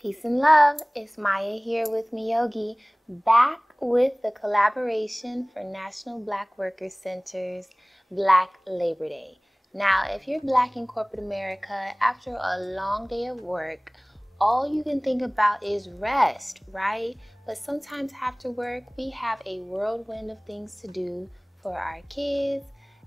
Peace and love. It's Maya here with Meeyogi, back with the collaboration for National Black Workers Center's Black Labor Day. Now, if you're black in corporate America, after a long day of work, all you can think about is rest, right? But sometimes after work, we have a whirlwind of things to do for our kids,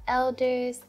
elders,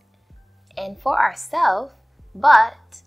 and for ourselves, but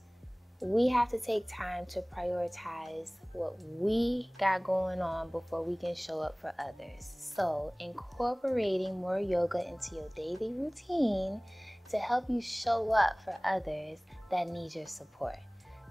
we have to take time to prioritize what we got going on before we can show up for others. So, incorporating more yoga into your daily routine to help you show up for others that need your support.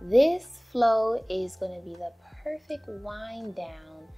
This flow is going to be the perfect wind down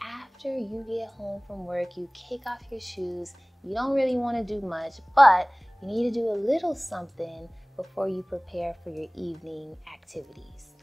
after you get home from work. You kick off your shoes. You don't really want to do much, but you need to do a little something before you prepare for your evening activities.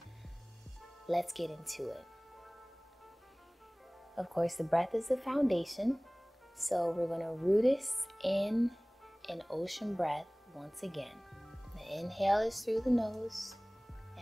Let's get into it. Of course, the breath is the foundation. So we're going to root us in an ocean breath once again. The inhale is through the nose,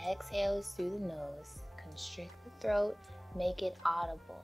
exhale is through the nose. Constrict the throat, make it audible.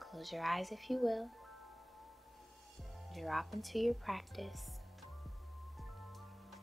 Close your eyes if you will drop into your practice,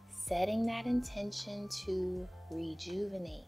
setting that intention to rejuvenate.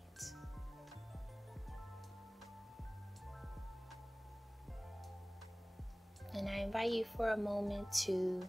And I invite you for a moment to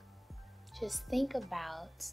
just think about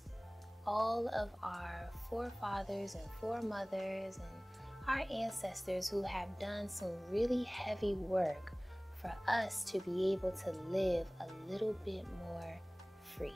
all of our forefathers and foremothers and our ancestors who have done some really heavy work for us to be able to live a little bit more free.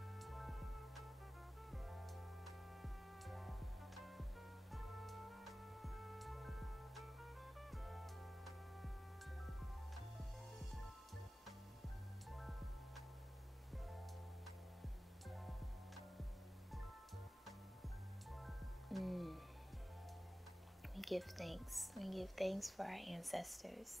Give thanks. We give thanks for our ancestors.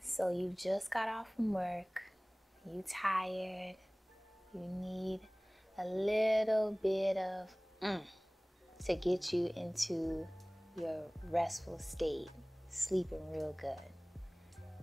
So you just got off from work, you tired, you need a little bit of mm, to get you into your restful state, sleeping real good.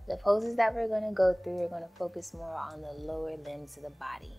The poses that we're going to go through are going to focus more on the lower limbs of the body.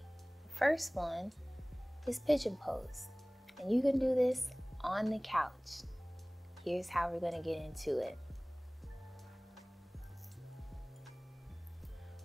The first one is pigeon pose. And you can do this on the couch. Here's how we're going to get into it.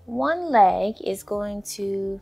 One leg is going to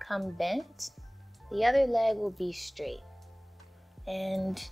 come bent, the other leg will be straight. And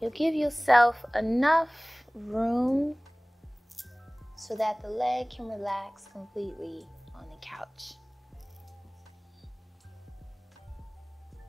you'll give yourself enough room so that the leg can relax completely on the couch.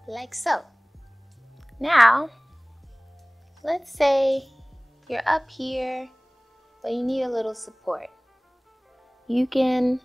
Like so. Now, let's say you're up here, but you need a little support. You can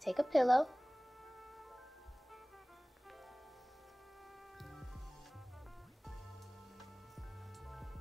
take a pillow.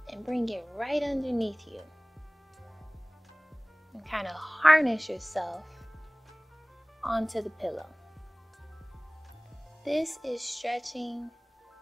And bring it right underneath you. And kind of harness yourself onto the pillow. This is stretching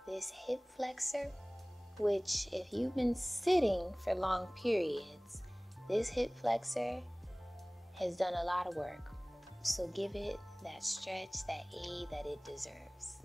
this hip flexor, which if you've been sitting for long periods, this hip flexor has done a lot of work. So give it that stretch, that aid that it deserves.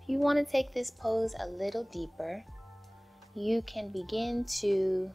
If you want to take this pose a little deeper, you can begin to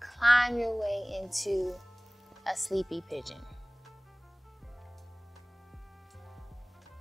climb your way into a sleepy pigeon.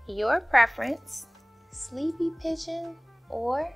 Your preference sleepy pigeon or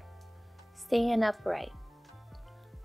staying upright.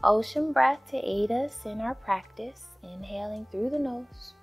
Ocean breath to aid us in our practice, inhaling through the nose,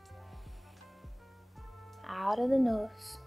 out of the nose,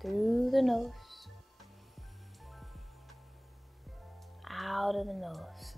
through the nose, out of the nose.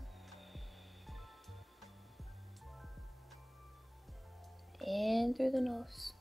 In through the nose.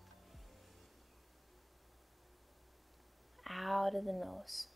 The nose.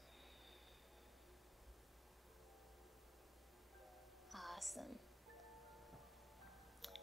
Awesome.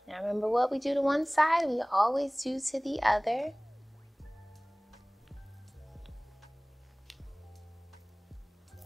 Now remember what we do to one side, we always do to the other.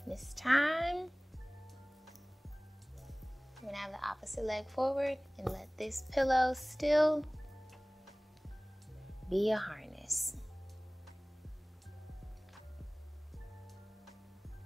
This time, we're gonna have the opposite leg forward and let this pillow still be a harness.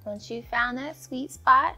Once you found that sweet spot,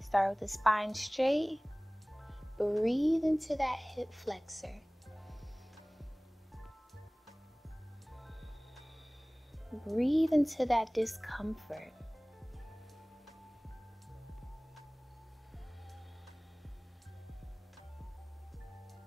start with the spine straight. Breathe into that hip flexor. Breathe into that discomfort.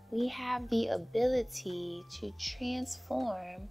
We have the ability to transform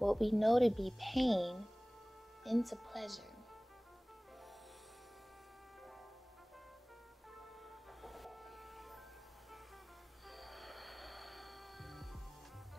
what we know to be pain into pleasure.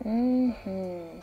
Mm-hmm.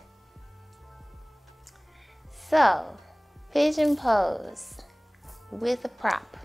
So, pigeon pose with a prop.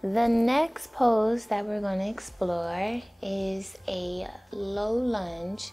The next pose that we're going to explore is a low lunge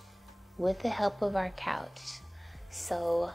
with the help of our couch. So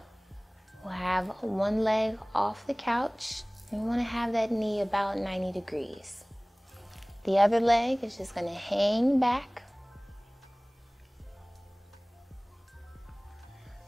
we'll have one leg off the couch and we want to have that knee about 90 degrees. The other leg is just going to hang back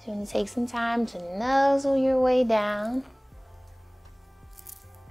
So you're to take some time to nuzzle your way down.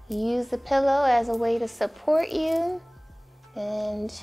Use the pillow as a way to support you. And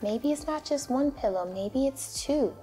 maybe it's not just one pillow, maybe it's two.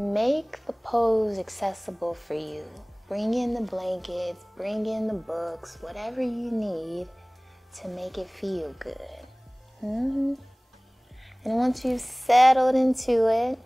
Make the pose accessible for you. Bring in the blankets, bring in the books, whatever you need to make it feel good. Mm -hmm. And once you've settled into it,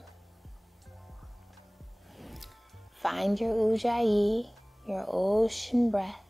Find your ujjayi, your ocean breath.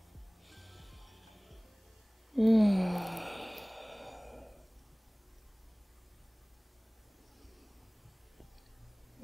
Mm.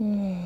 Mm.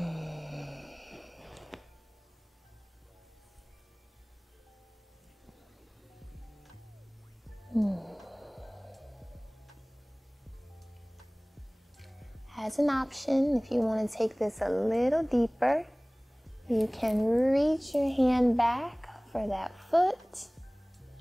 Mm. As an option, if you want to take this a little deeper, you can reach your hand back for that foot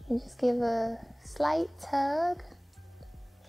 and just give a slight tug,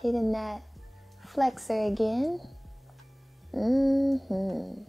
hitting that flexor again. Mm-hmm.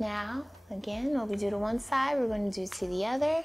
Now, again, what we do to one side, we're going to do to the other.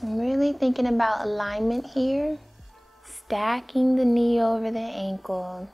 I'm really thinking about alignment here. Stacking the knee over the ankle.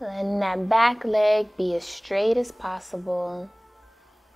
Letting that back leg be as straight as possible.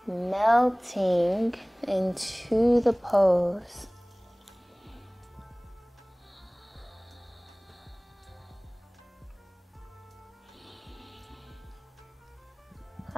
Melting into the pose.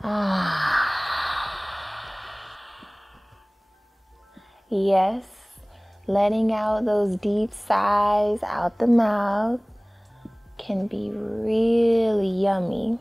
Ah. Yes, letting out those deep sighs out the mouth can be really yummy.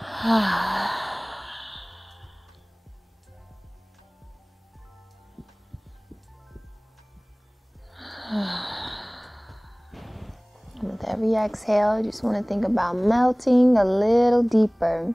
With every exhale, you just want to think about melting a little deeper.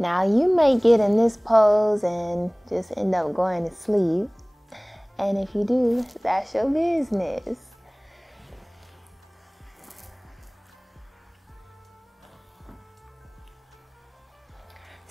Now you may get in this pose and just end up going to sleep. And if you do, that's your business.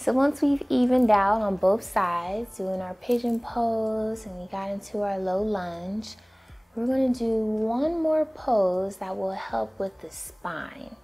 So once we've evened out on both sides, doing our pigeon pose and we got into our low lunge, we're going to do one more pose that will help with the spine.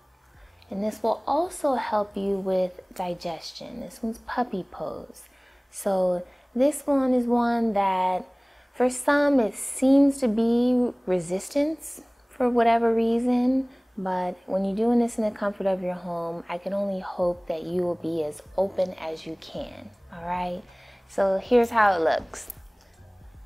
And this will also help you with digestion. This one's puppy pose. So this one is one that for some it seems to be resistance for whatever reason. But when you're doing this in the comfort of your home, I can only hope that you will be as open as you can. All right. So here's how it looks.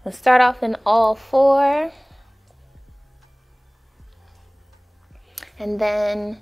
We'll start off in all four. And then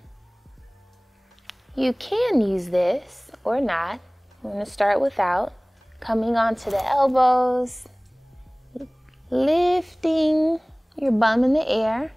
you can use this or not. I'm going to start without. Coming onto the elbows, lifting your bum in the air,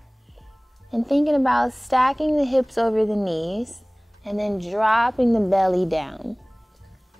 and thinking about stacking the hips over the knees and then dropping the belly down.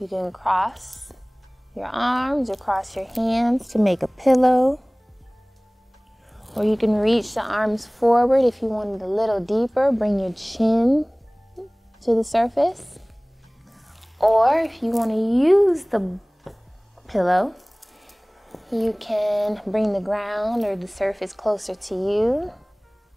You can cross your arms across your hands to make a pillow. Or you can reach the arms forward if you want it a little deeper. Bring your chin to the surface. Or if you want to use the pillow, you can bring the ground or the surface closer to you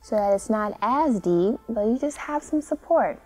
so that it's not as deep, but you just have some support.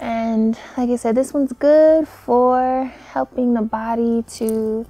And like I said, this one's good for helping the body to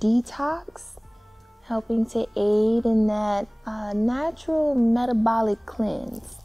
detox, helping to aid in that uh, natural metabolic cleanse.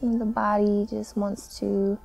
And the body just wants to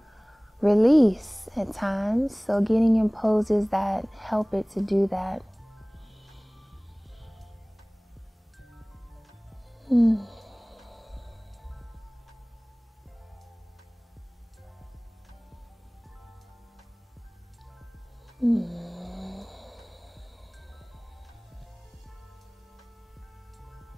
release at times, so getting in poses that help it to do that.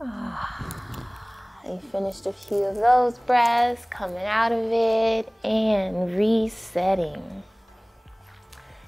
Ah, I finished a few of those breaths, coming out of it and resetting.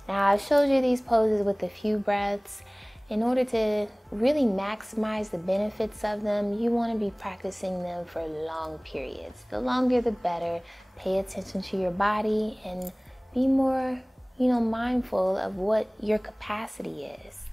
Now I've showed you these poses with a few breaths. In order to really maximize the benefits of them, you want to be practicing them for long periods. The longer the better. Pay attention to your body and be more, you know, mindful of what your capacity is.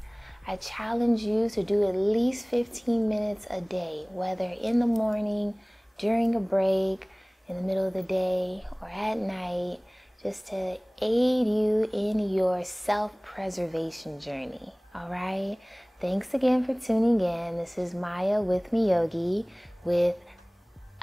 I challenge you to do at least 15 minutes a day, whether in the morning, during a break, in the middle of the day, or at night, just to aid you in your self preservation journey. All right. Thanks again for tuning in. This is Maya with Meeyogi with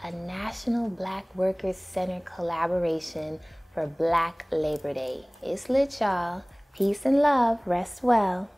a National Black Workers Center collaboration for Black Labor Day. It's lit, y'all. Peace and love. Rest well.